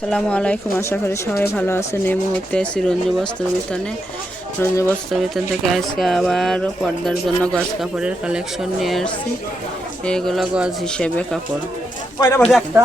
সালামু আলাইকুম। আশা করি সবাই ভালো আছেন। এই মুহূর্তে আছি রঞ্জু বস্ত্র বিতানে রঞ্জু বস্ত্র বিতান থেকে আজকে আবার পর্দার জন্য গজ কাপড়ের কালেকশন নিয়ে আসছি। এগুলো গজ হিসেবে কাপড়। একটা।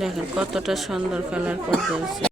দেখেন কতটা সুন্দর কালার পর্দা আছে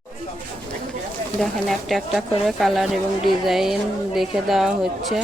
দেখেন একটা একটা করে কালার এবং ডিজাইন দেখে দেওয়া হচ্ছে।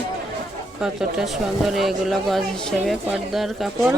কতটা সুন্দর এগুলো গজ হিসেবে পর্দার কাপড়।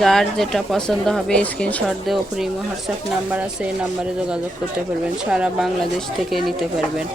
যার যেটা পছন্দ হবে স্ক্রিনশট দিয়ে ওপরে ইমো হোয়াটসঅ্যাপ নাম্বার আছে, এই নাম্বারে যোগাযোগ করতে পারবেন। সারা বাংলাদেশ থেকে নিতে পারবেন।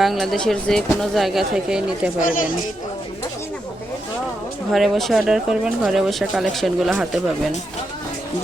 বাংলাদেশের যে কোনো জায়গা থেকে নিতে পারবেন। ঘরে বসে অর্ডার করবেন, ঘরে বসে কালেকশনগুলো হাতে পাবেন।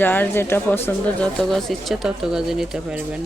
যার যেটা পছন্দ, যত গাছ ইচ্ছে তত গাছে নিতে পারবেন।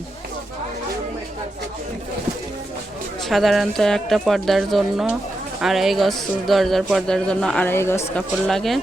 সাধারণত একটা পর্দার জন্য আড়াই গজ দরজার পর্দার জন্য আড়াই গজ কাপড় লাগে।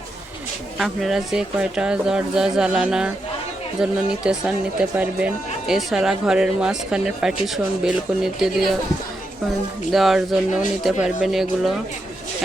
আপনারা যে কয়টা দরজা জ্বালানা জন্য নিতে চান নিতে পারবেন। এছাড়া ঘরের মাঝখানের পার্টিশন বেলকনিতে দেওয়ার জন্যও নিতে পারবেন এগুলো।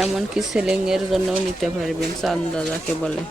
এমনকি সেলিংয়ের জন্যও নিতে পারবেন চান্দা যাকে বলে।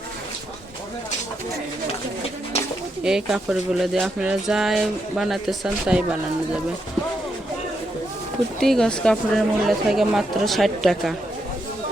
এই কাপড়গুলো দিয়ে আপনারা যাই বানাতে চান তাই বানানো যাবে। কুর্তি গাছ কাপড়ের মূল্য থাকে মাত্র ষাট টাকা।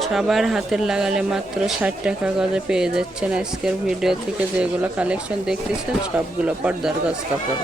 সবার হাতের লাগালে মাত্র ষাট টাকা গজে পেয়ে যাচ্ছেন আজকের ভিডিও থেকে যেগুলো কালেকশন দেখতেছেন, সবগুলো পর্দার গাছ কাপড়।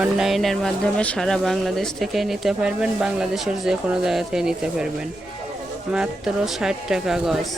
অনলাইনের মাধ্যমে সারা বাংলাদেশ থেকে নিতে পারবেন, বাংলাদেশের যে কোনো জায়গা থেকে নিতে পারবেন। মাত্র ষাট টাকা গজ।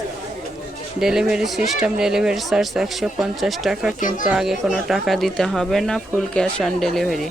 ডেলিভারি সিস্টেম, ডেলিভারি চার্জ একশো পঞ্চাশ টাকা, কিন্তু আগে কোনো টাকা দিতে হবে না, ফুল ক্যাশ অন ডেলিভারি।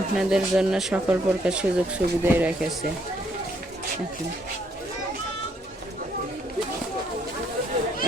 আপনাদের জন্য সকল প্রকার সুযোগ সুবিধাই রেখেছে।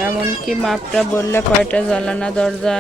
এমনকি মাপটা বললে কয়টা জ্বালানা দরজা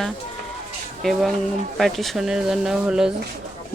এবং পার্টিশনের জন্য হলো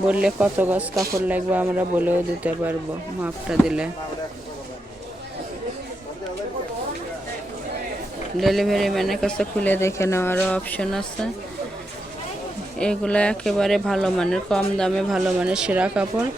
বললে কত গাছ কাপড় লাগবে আমরা বলেও দিতে পারব মাপটা দিলে। ডেলিভারি ম্যানের কাছে খুলে দেখে নেওয়ারও অপশন আছে। এগুলো একেবারে ভালো মানের, কম দামে ভালো মানের সেরা কাপড়,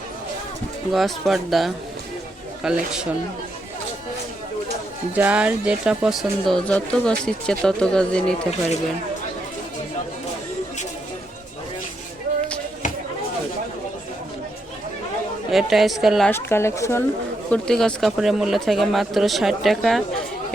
গস পর্দা কালেকশন। যার যেটা পছন্দ, যত গাছ ইচ্ছে তত গাছে নিতে পারবেন এটা আজকের লাস্ট কালেকশন কুর্তি গাছ কাপড়ের মূল্য থাকে মাত্র ষাট টাকা।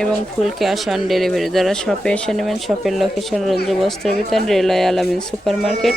এবং ফুল ক্যাশ অন ডেলিভারি। যারা শপে এসে নেবেন শপের location Ranju Bastra Bitan railway Alamin super market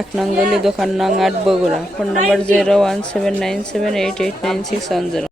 এক নং গলি দোকান নং আট Bogura. Phone number zero one seven nine seven eight eight nine six one zero